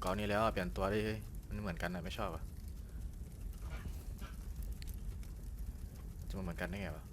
เก่านี่แล้วอะเปลี่ยนตัวดิเฮ้ยมันเหมือนกันนะไม่ชอบอะจะมาเหมือนกันได้ไงวะ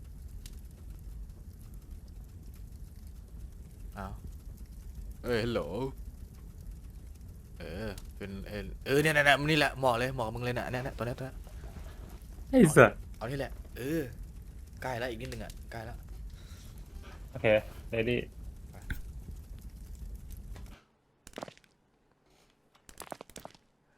อ้าวเอ้ยฮัลโหลเออเป็นเออเออเนี่ยเนี่ยเนี่ยมันนี่แหละเหมาะเลยเหมาะกับมึงเลยเนี่ยเนี่ยเนี่ยตัวเนี้ยตัวเนี้ยไอ้สัสเอานี่แหละเออใกล้แล้วอีกนิดนึงอะใกล้แล้วโอเคเรดี้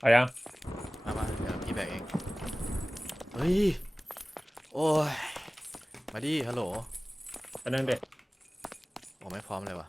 เอายังมามาเดี๋ยวพี่แบกเอง เฮ้ย โอ้ย มาดิฮัลโหลไปนั่งเด็กผมไม่พร้อมเลยวะ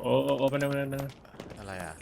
โอ้โอ้โอ้ไปนั่งไปนั่งไปนั่งอะไรอะ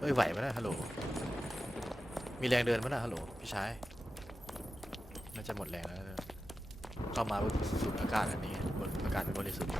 เอ้ยไหวไหมนะฮัลโหล มีแรงเดินไหมนะฮัลโหลพี่ชาย น่าจะหมดแรงแล้วนะ เข้ามาสูดอากาศอันนี้บนอากาศเป็นบริสุทธิ์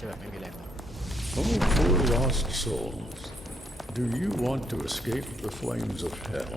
จะแบบไม่มีแรงแล้ว Oh, poor lost souls. Do you want to escape the flames of hell?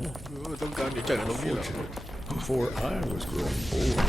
ต้องการหนีจากนรกนี่เหรอ Fortunate. Before I was growing bored,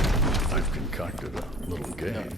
I've concocted a little game.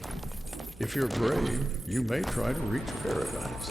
If you're brave, you may try to reach paradise.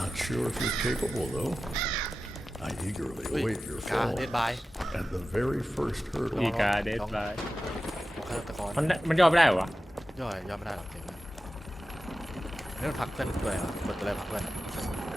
Not sure if you're capable, though. I eagerly เฮ้ย await your กา fall เดดบาย at the very first hurdle. อีกาเดดไล ของฆาตกรมันได้มันย่อไม่ได้เหรอวะย่อยย่อไม่ได้หรอกเด็กนะนี่มันผลักเพื่อนตัวอะไรวะกดตัวอะไรผลักเพื่อน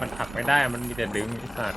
มันผลักไม่ได้มันมีแต่ดึงไอ้สัส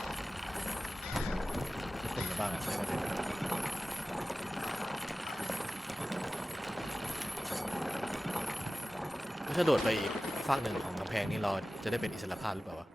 เป็นยังไงบ้างอะใช่ไหมถ้าโดดไปอีกฝากหนึ่งของกำแพงนี่เราจะได้เป็นอิสระภาพหรือเปล่าวะ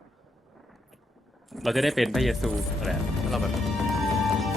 เราจะได้เป็นพระเยซูอะไรอะถ้าเราแบบ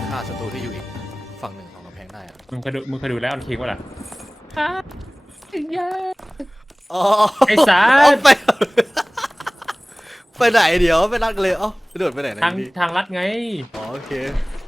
ฆ่าศัตรูที่อยู่อีก มึงเคยดูมึงเคยดูแล้วออนคิงวะล่ะอ๋อไอ้สัสเอาไป ไปไหนเดี๋ยวไปรักเลยเอ้าไปโดดไปไหนนะทางพี่ทางลัดไงอ๋อโอเค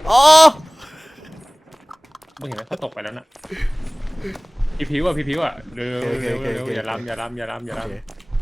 อ๋อมึงเห็นไหมเขาตกไปแล้วน่ะพี่พิวอะพี่พิวอะเร็วเร็วเร็วเร็วอย่าล้ำอย่าล้ำอย่าล้ำอย่าโอเคล้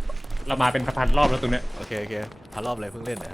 ำเรามาเป็นพันๆรอบแล้วตรงเนี้ยโอเคโอเคพารอบอะไรเพิ่งเล่นเนี่ย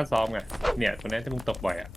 ก็ซ้อมไงเนี่ยตรงเนี้ยที่มึงตกบ่อยอะ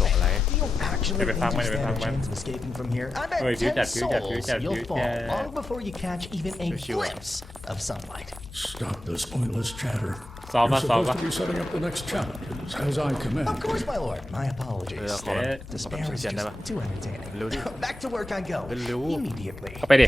ตกอะไร You'll actually Maybe think if I you went- if I stand a went- chance of escaping from here. I bet Wait, you 10 got- you got- you souls got- you'll you fall got- long before you catch even a Yes, you are. glimpse of sunlight. Stop this pointless chatter. Solve You're us, solve supposed us. to be setting up the next challenges as I command. Of course, my lord. My apologies. Yeah, hold on. Yeah. Despair is Yeah, never. just too entertaining. Load it. Back to work I go. Hello. Immediately. เข้าไปดิ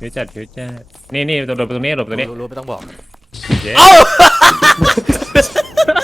พิวจัดพิวจัดนี่นี่ตัวโดดไปตรงนี้โดดไปตรงนี้รู้รู้ไม่ต้องบอกเย้ เอ้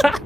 า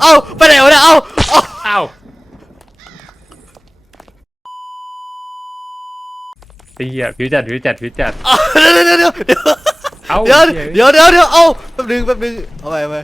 เอ้าไปไหนวะเนี่ยเอ้าเอ้าเอ้าไอ้เหี้ยพิวจัดพิวจัดพิวจัด เอ้าเดี๋ยวเดี๋ยวเดี๋ยวเดี๋ยวเอ้าเดี๋ยวเดี๋ยวเดี๋ยวเดี๋ยวเอ้าแป๊บนึงแป๊บนึงเอาไปเอาไป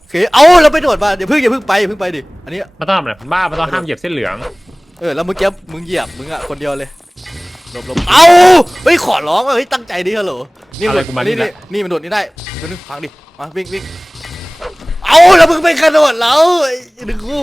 โอเคเอ้าเราไปโดดมาอย่าเพิ่งอย่าเพิ่งไปอย่าเพิ่งไปดิอันนี้มันต้องทำอะไรบ้ามันต้องห้ามเหยียบเส้นเหลือง เออแล้วเมื่อกี้มึงเหยียบมึงอะคนเดียวเลย หลบหลบเอ้าเฮ้ยขอร้องว่ะเฮ้ยตั้งใจดิฮัลโหลนี่อะไรกูมานี่นี่ละนี่นี่มันโดดนี่ได้เดี๋ยวนึงพังดิมาวิ่งวิ่งเอ้าแล้วมึงไปกระโดดแล้วไอ้ดึงกู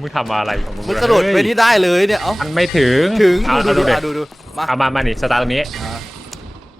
มึงทำอะไรของมึงมึงกระโดดไปเฮ้ยนี่ได้เลยเนี่ยเอ้ามันไม่ถึงถึงเอาดูเอาดูดูดูเด็อะดูดูมาเอามามานี่สตาร์ตรงนี้อ่า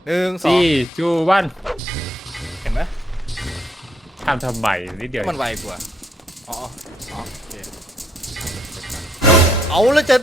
หนึ่งสองสี่จูวันเห็นไหมทำทำไมนิดเดียวมันไวกว่าอ๋ออ๋อโอเคเอาแล้วจะ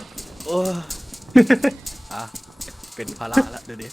เอออะ เป็นภาระละเดี๋ยวนี้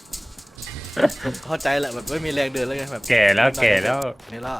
เข้าใจแหละแบบไม่มีแรงเดินแล้วไงแบบแก่แล้วแก่แล้วนี่ละ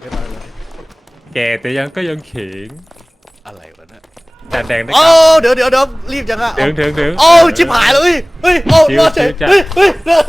ไม่มาเลยแก่แต่ยังก็ยังเข็งอะไรวะเนี่ยแต่แดงได้โอ้กลับเดี๋ยวเดี๋ยวเดี๋ยวรีบจังอะถึงถึงถึงโอ้ชิบหายแล้วเฮ้ยเฮ้ยโอ้ชิวรอดเฉยชิวจัดเฮ้ยเฮ้ยรอด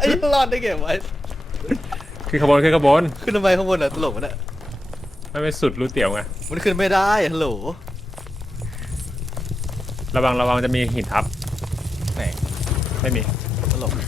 ไอ้รอดได้ไงวะขึ้นขบวนขึ้นขบวนขึ้นทำไมข้างบนอะตลกวะเนี่ยมันเป็นสุดรู้เตี๋ยวไงมันขึ้นไม่ได้ฮัลโหลระวังระวังจะมีหินทับ ไหนไม่มีตลกนี่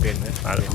เป็นไหมมาเลย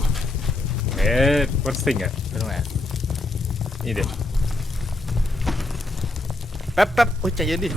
เอ๊ะวัดสิ่งอะเป็นตรงไหนนี่เด็ดแป๊บแป๊บโอ้ยใจเย็นดิ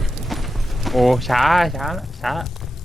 โอ้ช้าช้าละช้า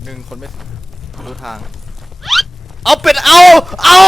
หนึ่งคนไม่รู้ทาง เอาเป็ดเอาเอา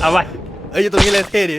เอาไปเอ้ยอยู่ตรงนี้เลยเท่ดิ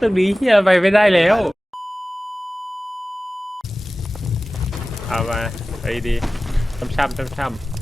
ตรงนี้เฮียไปไม่ได้แล้วเอามาไปดี ช่ำช่ำช่ำช่ำ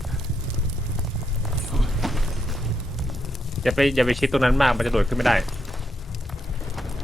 อย่าไปอย่าไปชิดตรงนั้นมากมันจะโดดขึ้นไม่ได้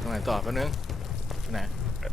ตรงไหนต่อแป๊บนึงตรงไหน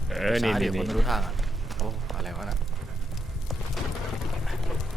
เออนี่ช้านี่ดิคนี่นไม่รู้ทางอะโอ้อะไรวะน่ะ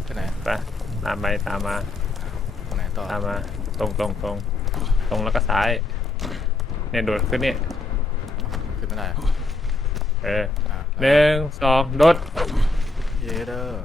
ไปไหนไปตามไปตามมาตรงไหนต่อตามมา ตรงตรงตรงตรงแล้วก็ซ้าย เนี่ยโดดขึ้นนี่ขึ้นไม่ได้อะเอออะหนึ่งสองโดดเยเดอร์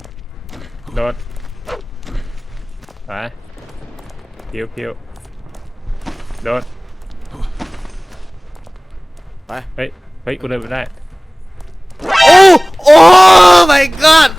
โดด ไปพิวพิวโดดไปเฮ้ยเฮ้ยกูเดินไปได้ โอ้โอ้ my god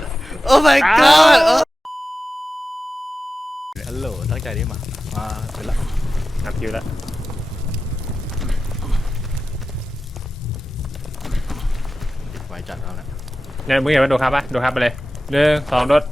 โอ้ my god เออฮัลโหลตั้งใจดิมา มาเสร็จละนับคิวแล้วไวจัดแล้วนะเนี่ยมึงเห็นมันโดดครับปะโดดครับไปเลยหนึ่งสองโดด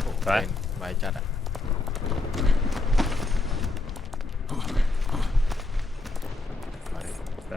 โอ้ไป เป็นไวจัดอะ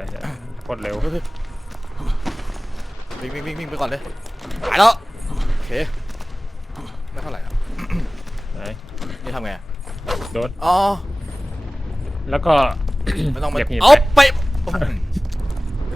ดิได้ได้โคตรเร็วเฮ้ยเฮ้ยวิ่งวิ่งวิ่งวิ่งไปก่อนเลยไปแล้วโอเคไม่เท่าไหร่นะไหนนี่ทำไงอะโดดอ๋อแล้วก็ ไม่ต้องมาเหยียบหิน เอาไปไปโอ้โห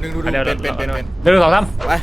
หนึ่งดูดูอะเดี๋ยวเป็นเป็นเป็นเดี๋ยวเป็นเดี๋ยวหนึ่งสองสาม ไป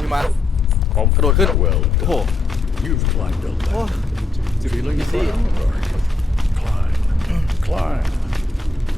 วิ่งมาผม กระโดดขึ้น Well โอ้โห done. You've climbed a โอ้ ladder. Feeling easy. proud, are you? Climb. Climb.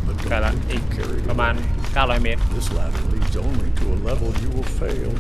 But ใกล้ don't ละ get อีก carried ประมาณ away. 900 เมตร This ladder leads only to a level you will fail.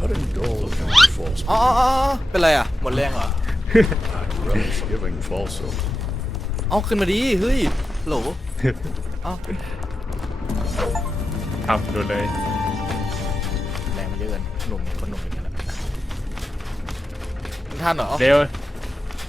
But indulge in your false อ๋ออ๋ออ๋อเป็นไรอะ หมดแรงเหรอ I relish giving false hope. เอาขึ้นมาดิ เฮ้ยโหลเอ้าทำโดดเลย แรงมันเยอะเกินหนุ่มคนหนุ่มอย่างเงี้ยแหละมันทันเหรอ เร็ว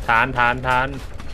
ทานทานทาน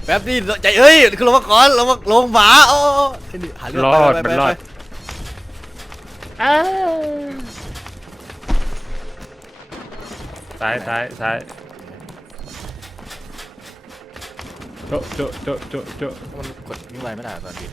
แป๊บดิใจเอ้ยคือลงมาก่อนลงมาลงหมาโอ้โอ้ไอ้นี่หาเรื่องรไปอด ไปมันไปรอไป ดอ้าวซ้ายซ้ายซ้ายโจะโจะโจะโจะโจะมันกดวิ่งไวไม่ได้ตอนนี้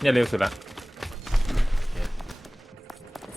เนี่ยเร็วสุดละ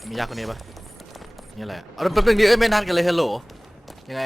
มียากกว่านี้ปะนี่อะไรอะเอาแป๊บนึงดิเอ้ยไม่นัดกันเลยฮัลโหลยังไง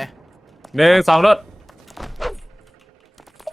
หนึ่งสองรถ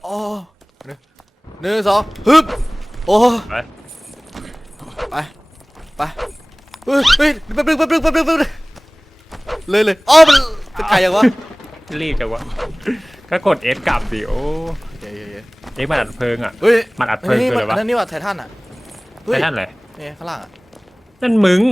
โอ้หนึ่งหนึ่งสองฮึบโอ้ไปไปไป เฮ้ยเฮ้ยแป๊บนึงแป๊บนึงแป๊บนึงแป๊บนึงเลยเลยอ๋อมันเป็นไก่ยังวะรีบจังวะก็กดเอสกลับดิโอ้เย้เย้เย้เอ็กมันอัดเพลิงอะเฮ้ยมันอัดเพลิงนี่คืออะไรวะนั่นนี่ว่าไททันอะเฮ้ยไททันเลยนี่ข้างล่างอะนั่นมึง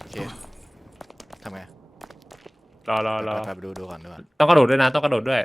โอเคทำไงรอรอรอไปไปดูดูก่อนดูก่อนต้องกระโดดด้วยนะต้องกระโดดด้วย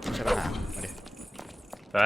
ไม่ใช่ปัญหามาดิไป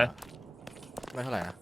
ไม่เท่าไหร่นะปึ๊บปึ๊บ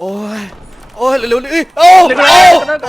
โอ้ย โอ้ยเร็วๆเลยโอ้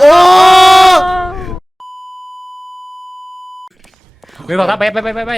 โอ้โอ้หนึ่งสองสาไปไปไปไปไป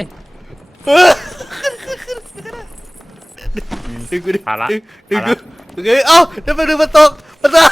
ดึงกูดิผ่านละดึงดึงผ่านดึงเอ้าเดี๋ยวไปดึงมันตกมันตก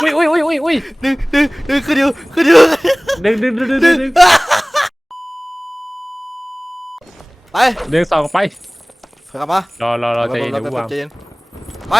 อุ้ยอุ้ยอุ้ยอุ้ยอุ้ยดึงดึงดึงขึ้นอยู่ขึ้นอยู่ดึงดึงดึงดึงดึงไปหนึ่งสองไปกลับมารอรอรอใจเย็นใจเย็นไป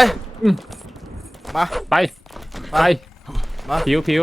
มมา ไป ไปมา ผิวผิว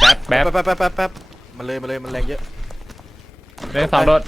แป๊บแป๊บแป๊บแป๊บแป๊บแป๊บมันเลยมันเลยมันแรงเยอะหนึ่งสองโดด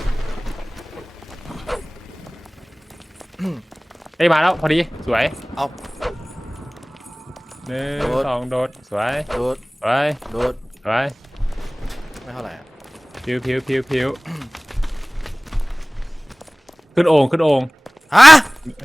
เอ้ยมาแล้วพอดีสวยเอา หนึ่งโดด สองโดดสวยโดดสวยโดดสวยไม่เท่าไหร่อะผิวผิวผิวผิวขึ้นโอ่งขึ้นโอ่งฮะ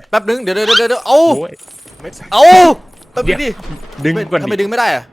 แป๊บนึงเดี๋ยวเดี๋ยวเดี๋ยวเดี๋ยวเอาโอ้ยไม่เอา แป๊บนึงดิดึงไม่ก่อนทำไมดิดึงไม่ได้อะ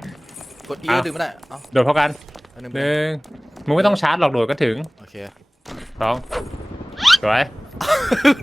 กด E อะก็ดึงไม่ได้เอาโดดพร้อมกันแป๊บนึงหนึ่งมึงไม่ต้องชาร์จหรอกโดดก็ถึงโอเคสองสวย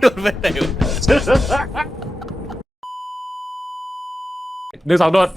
โดนไปไหนวะหนึ่งสองโดด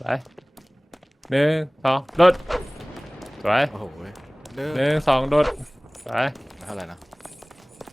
สวยหนึ่งสองโดดสวยโอ้โหหนึ่งหนึ่งสองโดดสวยไม่เท่าไหร่นะ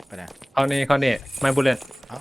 ไปไหน เข้านี่เข้านี่ไม่พูดเล่นเอ้า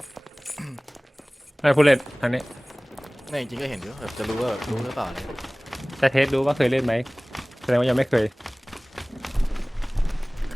ไม่พูดเล่นทางนี้ ไม่จริงๆก็เห็นอยู่แบบจะรู้ว่ารู้หรือเปล่าเนี่ยจะเทสดูว่าเคยเล่นไหมแสดงว่ายังไม่เคย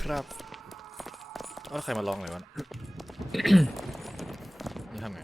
ครับเอาใครมาลองเลยวะน่ะนี่ทำไง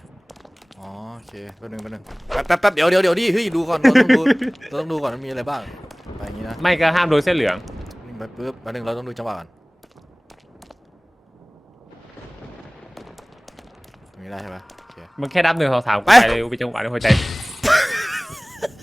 อ๋อโอเคแป๊บนึงแป๊บนึงแป๊บแป๊บแป๊บเดี๋ยวเดี๋ยวเดี๋ยวดิเฮ้ยดูก่อนเราต้องดูเราต้องดูก่อนมันมีอะไรบ้าง ไปอย่างนี้นะไม่ก็ห้ามโดนเส้นเหลือง นี่ไปปุ๊บแป๊บนึงเราต้องดูจังหวะก่อนอย่างนี้ได้ใช่ปะโอเค มันแค่นับหนึ่งสองสามไปไปเลยไปจังหวะในหัวใจ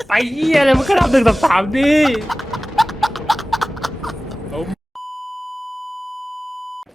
ไปเหี้ยอะไรมันก็นับหนึ่งสองสามดิโอ้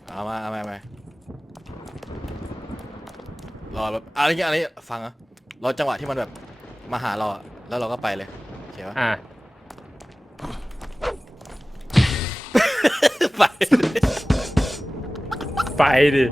เอามาเอามาเอามารอแบบอะไรเงี้ยอะไรเงี้ยฟังอะรอจังหวะที่มันแบบมาหาเราอะแล้วเราก็ไปเลยโอเคปะอะไปไปดิ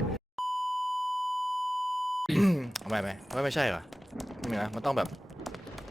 เอาไม่ไม่ไม่ไม่ใช่เหรอนี่นะมันต้องแบบ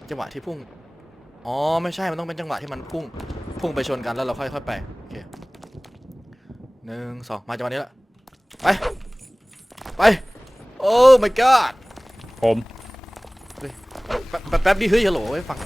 จังหวะที่พุ่ง อ๋อไม่ใช่มันต้องเป็นจังหวะที่มันพุ่งพุ่งไปชนกันแล้วเราค่อยๆไปโอเคหนึ่งสองมาจังหวะนี้ละไปไปโอ้ my god ผมแป๊บแป๊บแป๊บดิเฮ้ยฮัลโหลไว้ยฟัง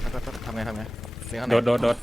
แป๊บแป๊บแป๊บทำไงทำไงเสียงข้างไหโดนดโดดโดด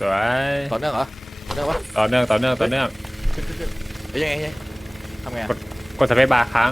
สวยต่อเนื่องเหรอต่อเนื่องวะต่อเนื่องต่อเนื่องต่อเนื่องขึ้นขึ้นขึ้นเฮ้ยยังไงยังไงทำไงอะกดสเปซบาร์ค้าง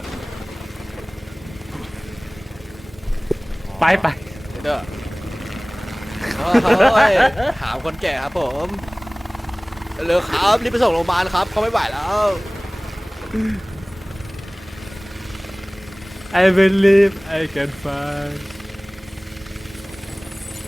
ไปไป เด้อโอ้ยถามคนแก่ครับผมเร็วครับรีบไปส่งโรงพยาบาลครับเขาไม่ไหวแล้วไอ believe I can fly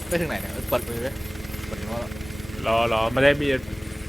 ไปถึงไหนเนี่ยกดมือไหมกดมือว่ารอรอมันได้มี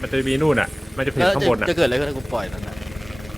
มันจะมีนู่นอะ มันจะเห็นแล้วข้างบนอะ จะเกิดอะไรขึ้นถ้ากูปล่อยนั่นน่ะ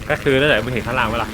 ก็คือนั่นแหละมึงเห็นข้างล่างไหมล่ะ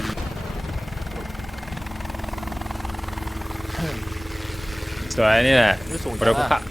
สวยนี่แหละไม่สูงเดี๋ยวกูจังขัอะบ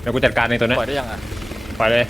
เดี๋ยวกูจัดการเองตัวเนี้ยปล่อยได้ยังอะปล่อยเลย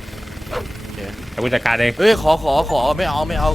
โอเคเดี๋ยวกูจัดการเองเฮ้ยขอขอขอไม่เอาไม่เอา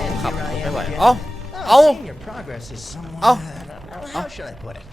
And Khắp, here I ไม่ am ไหว again. เอ้า Oh, Âu. seeing your progress is somewhat. Âu. uh, How should I put it?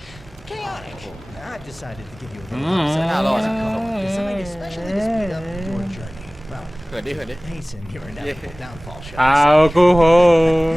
Chaotic. I've decided to give you a little Mm. upside Ah, Lord. down, designed especially to speed up your journey. Well, เหินดิเหินดิ hasten your inevitable downfall, shall เอา I say. กูโห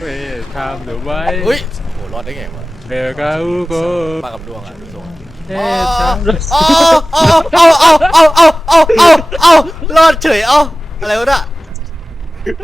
เอ้ยทำหรือไว้เฮ้ยโหรอดได้ไงวะเดี๋ยวก็อูโกมากับดวงอะดูทรง เอ้ยทำเอาเอาเอาเอาเอาเอาเอาเอาเอารอดเฉยเอาอะไรวะน่ะ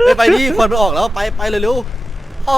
ไปไปดิควันมันออกแล้วไปไปเร็วๆเอา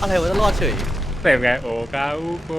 อะไรวะรอดเฉยเต็มไงโอกาอูโก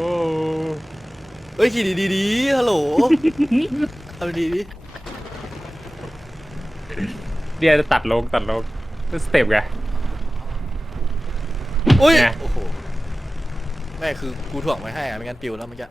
เฮ้ยขี่ดีดีดีฮัลโหลทำดีดีเดี๋ยวจะตัดลงตัดลงสเต็ปไง อุ้ยไง โอ้โหแม่คือกูถ่วงไว้ให้อะไม่งั้นปิวแล้วเมื่อกี้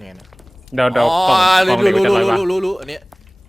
ยังไงเนี่ยเดี๋ยวเดี๋ยวอ๋กล่องอกล่รู้องเหล็กมันจะรู้ลอยมารู้รู้รู้อันนี้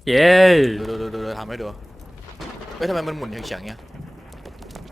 เย้ดูดูดูดูดูทำให้ดูเฮ้ยทำไมมันหมุนเฉียงๆเงี้ย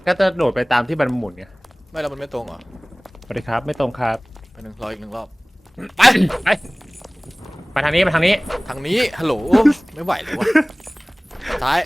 ก็จะโดดไปตามที่มันหมุนไงไม่แล้วมันไม่ตรงเหรอสวัสดีครับ ไม่ตรงครับไปหนึ่งรออีกหนึ่งรอบไปไปไปทางนี้ไปทางนี้ ทางนี้ฮัลโหลไม่ไหวเลยวะซ้าย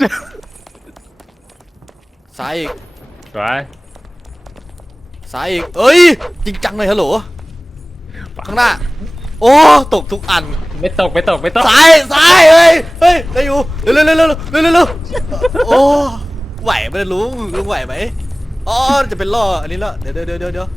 ซ้ายอีกสวยซ้ายอีกเอ้ย จริงจังเลยฮัลโหลข้างหน้า โอ้ตกทุกอันไม่ตกไม่ตกไม่ตกซ้ายซ้ายเฮ้ยเฮ้ยได้อยู่เร็วเร็วเร็วเร็วเร็วเร็วเร็วโอ้ไหวไหมลุงลุงไหวไหมอ๋อจะเป็นล่ออันนี้ล่อเดี๋ยวเดี๋ยวเดี๋ยวเดี๋ยวเดี๋ยว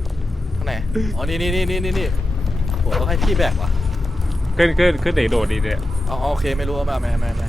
ข้างไหนอ๋อนี่นี่นี่นี่นี่นี่โอ้ต้องให้พี่แบกว่ะขึ้นขึ้นขึ้นเดี๋ยวโดดดีเนี่ยอ๋อโอเคไม่รู้ว่ามาไม่ไม่ไม่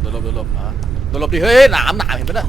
โดนหลบโดนหลบอะโดนหลบดิเฮ้ยหนามหนามเห็นไหมน่ะ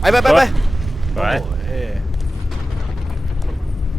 ไปไปไปไปสวยโอ้โหเอ้ย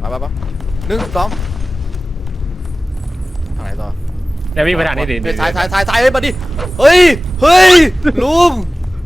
มาไปไปหนึ่งสองทางไหนต่อเดี๋ยววิ่งไปทางนี้ดิเฮ้ยซ้ายซ้ายซ้ายซ้ายเฮ้ยมาดิเฮ้ยเฮ้ยลุง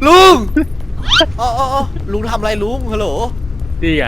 ลุงอ๋ออ๋ออ๋อลุงทำอะไรลุงฮัลโหลนี่ไง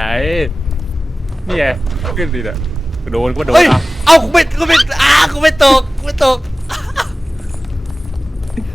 นี่ไงขึ้นดิเนี่ยโดนก็โดนเฮ้ยเอาเอากูไม่กูไม่อ่ากูไม่ตกกูไม่ตก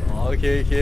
อ๋อโอเคโอเค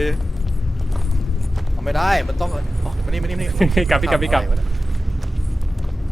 เอาไม่ได้มันต้องอ๋อมานี่มานี่มานี่กลับพี่กลับพี่กลับอะไรวะเนี่ย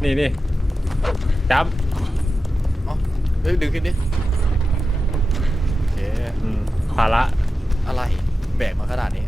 นี่นี่จับอ๋อเฮ้ยดึงขึ้นดิโอเคอืม ภาระอะไรแบกมาขนาดนี้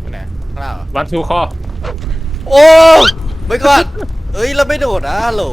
ไปไหนข้างหน้าเหรอวันทูคอโอ้ไม่ก่อนเอ้ยเราไม่โดดนะฮัลโหล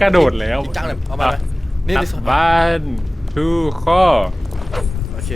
กระโดดแล้วจริงจังเลยเอามาไหมนี่ในส่วนบ้านทูคอโอเค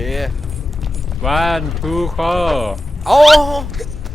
บ้านทูคอเอา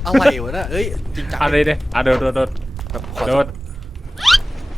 อะไรวะเนะเอ้ยจริงจังอะไรเนี่ยอะโดดโดดโดดแบบขอโดด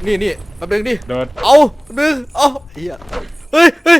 นี่นี่แป๊บนึงดิโดดเอาหนึ่งเอาเฮียเฮ้ยเฮ้ย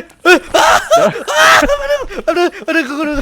เฮ้ยอ้าอ้าแป๊บนึงแป๊บนึงแป๊บนึงกูนึง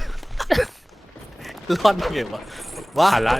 รอดไงวะวะภาระ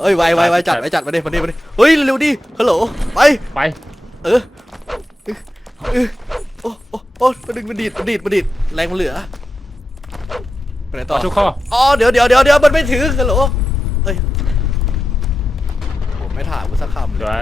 เอ้ยไวไวไวจัดไวจัดมาดิมาดิมาดิเฮ้ยเร็วดิฮัลโหลไปไป เออเออโอ้โอ้โอ้มาดึงมาดีดมาดีดมาดีดแรงมันเหลือไปไหนต่อทูคออ๋อเดี๋ยวเดี๋ยวเดี๋ยวเดี๋ยวมันไม่ถึงฮัลโหลเอ้ยผมไม่ถามกูสักคำเลยว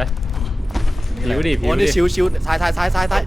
ผิวดิผิโอ้วดินี่ชิวชิวซ้ายซ้ายซ้ายซ้ายซ้าย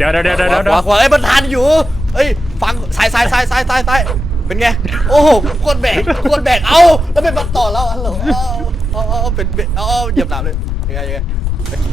ดี๋ยวเดี๋ยวเดี๋ยวเดี๋ยวขวาเดี๋ยวขวาขวาเอ้ยมันทันอยู่เอ้ยฟังซ้ายซ้ายซ้ายซ้ายซ้ายซ้ายเป็นไงโอ้โหโคตรแบกโคตรแบกเอ้าแล้วเป็นบัตต่อแล้วฮัลโหลเอ้าเอ้าเอ้าเป็นเป็นเอ้าเหยียบหนามเลยยังไงยังไง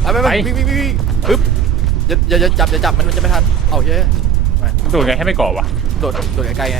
ไปไปไปวิ่งวิ่งวิ่งวิ่งปึ๊บอย่าอย่าอย่าจับอย่าจับมันมันจะไม่ทันเอาเฮ้ยไปมันตัวไงให้ไม่ก่อวะโดดโดดไกลๆไง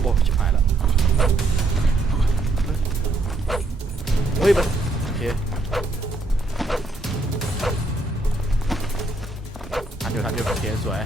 โอ้ชิบหายแล้วเฮ้ยมัน อเคทันอยู่ทันอยู่โอเคสวย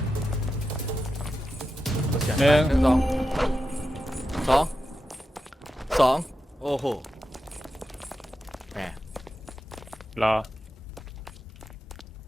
เสียหนึ่งหนึ่งสองสองสองโอ้โหแหมรอ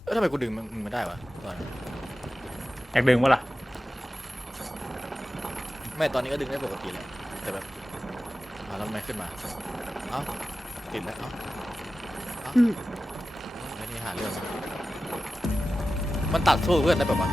เอ้ยทำไมกูดึงมันมันไม่ได้วะตอนนั้นแอกดึงวะล่ะไม่ตอนนี้ก็ดึงได้ปกติแหละแต่แบบมาแล้วไม่ขึ้นมาเอ้าติดแล้วเอ้าเอ้าไอ้นี่หาเรื่อง มันตัดสู้เพื่อนได้แบบว่า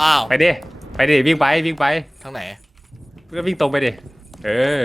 อ้าว ไปดิไปดิวิ่งไปวิ่งไปทางไหน ก็วิ่งตรงไปดิเออ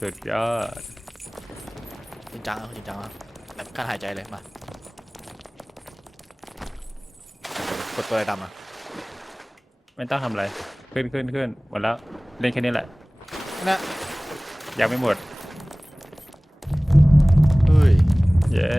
สุดยอดจริงจังเอาจริงจังเอาแบบการหายใจเลยมากดตัวอะไรดำอะไม่ต้องทำอะไรขึ้นขึ้นขึ้นหมดแล้วเล่นแค่นี้แหละนะยังไม่หมดเฮ้ยเย้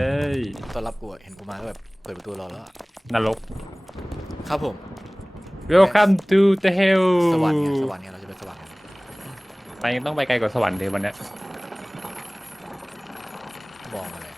ตอนรับกูอะเห็นกูมาก็แบบ เปิดประตูรอแล้วอะนรก ครับผม Welcome to the hell สวรรค์ไงสวรรค์ไงเราจะเป็นสวรรค์ไงไปต้องไปไกลกว่าสวรรค์เลยวันเนี้ยมองอะไร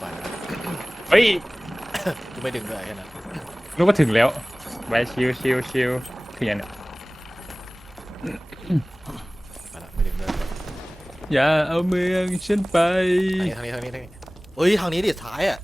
ไปแล้วเฮ้ยกูไม่ดึงด้วยแค่นั้นนึกว่าถึงแล้วไปชิวชิวชิวถึงยังเนี่ยไปแล้วไม่ดึงด้วยอย่าเอาเมืองฉันไปทางนี้ทางนี้ทางนี้เอ้ยทางนี้ดิท้ายอะ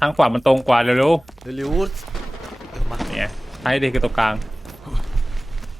ทางขวามันตรงกว่าเร็วเร็วๆเออมาๆเนี่ยท้ายเด็กคือตรงกลาง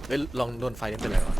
เฮ้ยลองโดนไฟนี่เป็นไรวะ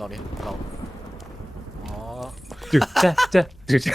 ลองดิลองอ๋อจุดจ้ะจ้ะจุดจ้ะ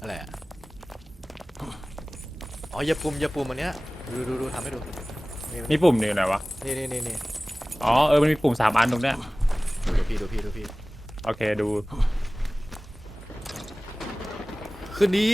อะไรอะอ๋ออย่าปุ่มอย่าปุ่มอันเนี้ยดูดูดูทำให้ดูนี่มีปุ่มนี่ไหนวะ นี่นี่นี่นี่อ๋อเออมันมีปุ่มสามอันตรงเนี้ยดูพี่ดูพี่ดูพี่โอเคดู ขึ้นดี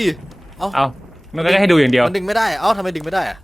เอ้าเอามันก็ให้ดูอย่างเดียว มันดึงไม่ได้ เอ้าทำไมดึงไม่ได้อะ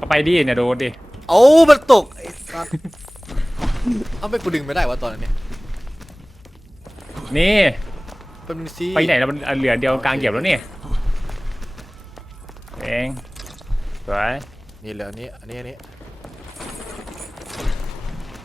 ก็ไปดิเนี่ยโดนดิ เอ้ามันตกไอ้สัสเอ้าไม่กูดึงไม่ได้วะตอนนี้นี่ เป็นงซีไปไหนแล้วมันเหลือเดียวกลางเหยียบแล้วนี่เองสวยนี่เหลืออันนี้อันนี้อันนี้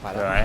ไปสแล้ววย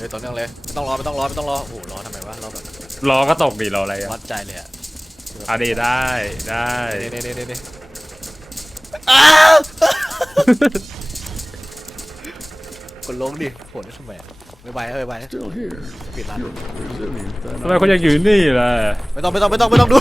เฮ้ยต่อเนื่องเลยไม่ต้องรอไม่ต้องรอไม่ต้องรอโอ้โหรอทำไมวะรอแบบรอก็ตกดิรออะไรอะวัดใจเลยอะเอาดีได้ได้นี่นี่นี่นี่นี่อ้าวกดลงดิโหดได้ทำไมอะไม่ไหวไม่ไหว Still here. ปิดร้าน Resilient then. ทำไมเขายังอยู่นี่ล่ะไม่ต้องไม่ต้องไม่ต้องไม่ต้องดู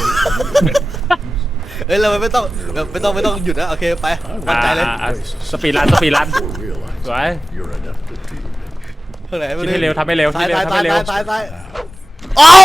เฮ้ยเราไม่ต้องเราไม่ต้องไม่ต้องหยุดนะโอเคไปวัดใจเลย อะอะสปีดรันสปีดรัน Or realize สวย your adaptitude. เท่า ไหร่คิดให้เร็วทำให้เร็วซ้ายคิดซ้ายให้เร็ซ้ายวซ้ายซ้ายซ้าย Ah, เอ้า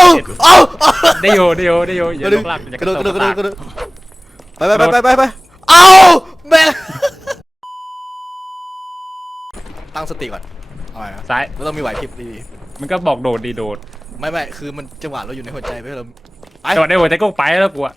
เอ้าเอ้าได้โยได้โยได้โยอย่าลงหลักอย่ากระโดดกระโดดกระโดดกระโดโดดไปไปไปไปไปไปเอ้าแม่ตั้งสติก่อนเอาใหม่นะซ้าย เราต้องมีไหวพริบดีมันก็บอกโดดดีโดดๆไม่ไม่คือมันจังหวะเราอยู่ในหัวใจไม่ให้เราไปโดดได้หัวใจก็ไปแล้วกูอะ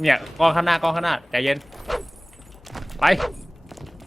เนี่ยกล้องข้างหน้ากล้องข้างหน้าใจเย็นไป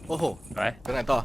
โอ้โหไป ไปไหนต่อ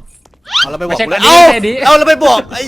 เอาเราไปบไม่อกใช่เลยอันนี้เอ้าไม่ใช่อันนี้เอาเราไปบอกไอ้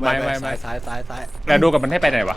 ไม่ไม่ไม่ซ้ายซ้ายซ้ายซ้ายแล้วดูกับมันให้ไปไหนวะ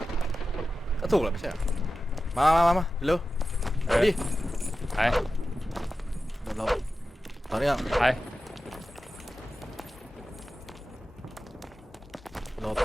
ก็ถูกแล้วไม่ใช่เหรอมามามามาเร็วเออ ดิไปเดี๋ยวเราตอนนี้อะไปหลบ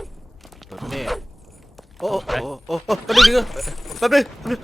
หลบนี่โอ้โอ้โอ้โอ้โอ้แป๊บนึงแป๊บนึงแป๊บนึง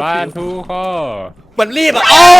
วันทูข้อมันรีบอะ เอ้า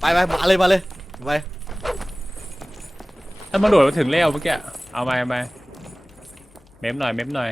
ไปไปมาเลยมาเลยไปถ้ามันโดดมาถึงแล้วเมื่อกี้เอาไปเอาไปเม้มหน่อยเม้มหน่อย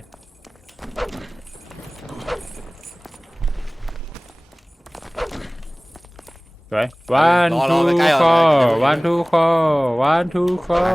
สวย one รอรอ two ใกล้ๆก่อน four เดี๋ยว one two four one two four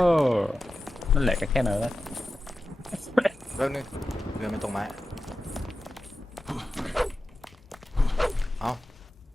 นั่นแหละก็แค่นั้นแหละ แป๊บนึง เรือมันตรงไม้เอา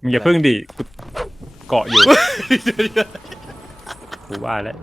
มึงอย่าพึ่งดิกูเกาะอยู่ กูว่าแล้ว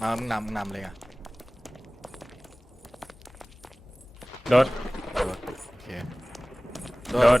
มามึงนำมึงนำเลยอะโดดโดดโอเคโดโดดด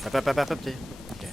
แป๊บแป๊บแป๊บแป๊บแป๊บจีโอเค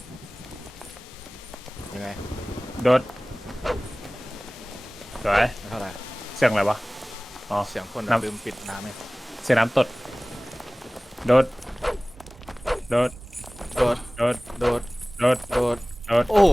ยังไงโดดสวยไม่เท่าไหร่เสียงอะไรวะ อ๋อ เสียงคนน้ำ ลืมปิดน้ำไหมเสียงน้ำตด โดด โดด โดด โดด โดด โดด โดด โดด โอ้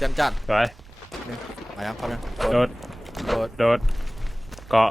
จันจันสวย มายังพร้อมยังโดด โดด โดด เกาะ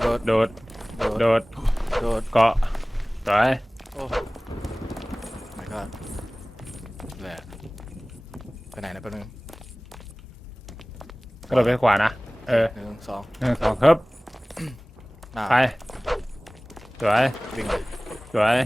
โดด โดด โดด โดด โดด เกาะสวยโอ้ไม่ก็แหละไปไหนนะแป๊บนึงกระโดดไปขวานะ เออหนึ่งสองหนึ่งสองครับ หน้าไปสวยวิ่งเลยสวย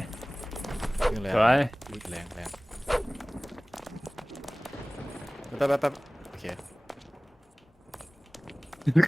วิ่งเลยสวยอุ๊ยแรงแรงแป๊บแป๊บแป๊บโอเค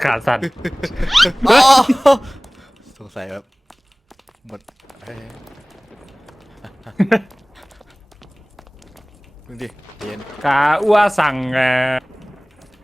ขาสั่นอ๋อสงสัยแบบหมดเฮ้ยมึงดิเย็นขาอ้วสั่งไง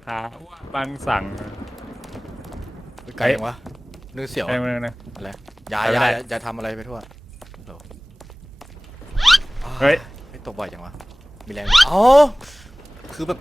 ขาอ้วบังสั่งไปไกลยังวะ นึกเสียวเอ้ยมึงนะอะไรอย่าไปอไม่ย่าได้ อย่าทำอะไรไปทั่วโหลเฮ้ยไม่ตกบ่อยจังวะ มีแรงอ๋อคือแบบ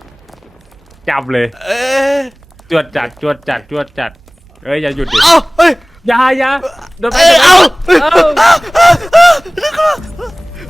จับเลย เอ๊ะจวดจัดจวดจัดจวดจัดเอ้ยอย่าหยุดดิเอ้าเฮ้ย อย่าอย่าโดนไปเอ้ยโดนไปเอ้าเอ้า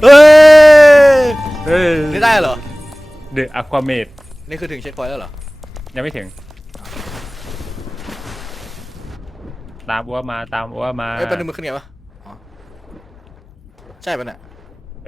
เฮ้ยเอ้ยนี่ได้เหรอ เดอะอะควาเมดนี่คือถึงเช็คพอยต์แล้วเหรอ ยังไม่ถึง ตามอัวมาตามอัวมา เอ้ยแปันนึงมันขึ้นไงวะอ๋อใช่ปะเนี่ย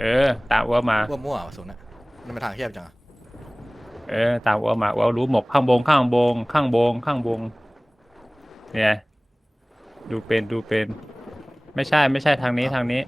เออ ตามอัวมาว่ามั่ววะสูงนะมันเป็นทางแคบจังอะเออ ตามอัวมาอัวรู้หมกข้างบงข้างบง ข้างบง ข้างบง เนี่ย ดูเป็นดูเป็น ไม่ใช่ไม่ใช่ทางนี้ทางนี้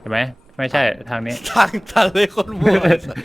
เห็นไหมไม่ใช่ทางนี้ ทางทางเลยโคนมั่วไอ้สัส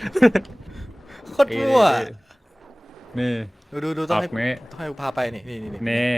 โคตรมั่ว นี่ ดูดูดูอต้องอกให้นี้ ต้องให้กูพาไปนี่นี่นี่นี่นี่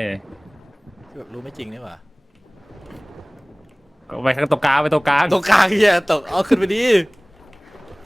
คือแบบรู้ไม่จริงนี่หว่าก็ไปข้างตรงกลางไปตรงกลางตรงกลางเฮียตกเอาขึ้นไปดิ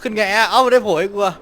ขึ้นไงอะเอ้าไม่ได้โผล่ให้กูอะ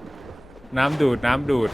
น้ำดูดน้ำดูด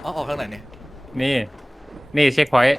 เอาออกทางไหนเนี่ยนี่ นี่เช็คพอยต์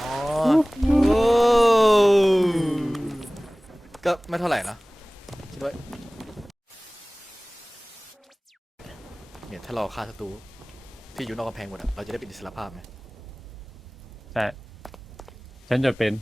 อ๋อโอ้ก็ไม่เท่าไหร่นะคิดไว้ เนี่ยถ้าเราฆ่าศัตรูที่อยู่นอกกำแพงหมดอะเราจะได้เป็นอิสรภาพไหมใช่ ฉันจะเป็น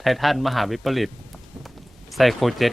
ไททันมหาวิปริตไซโคเจ็ต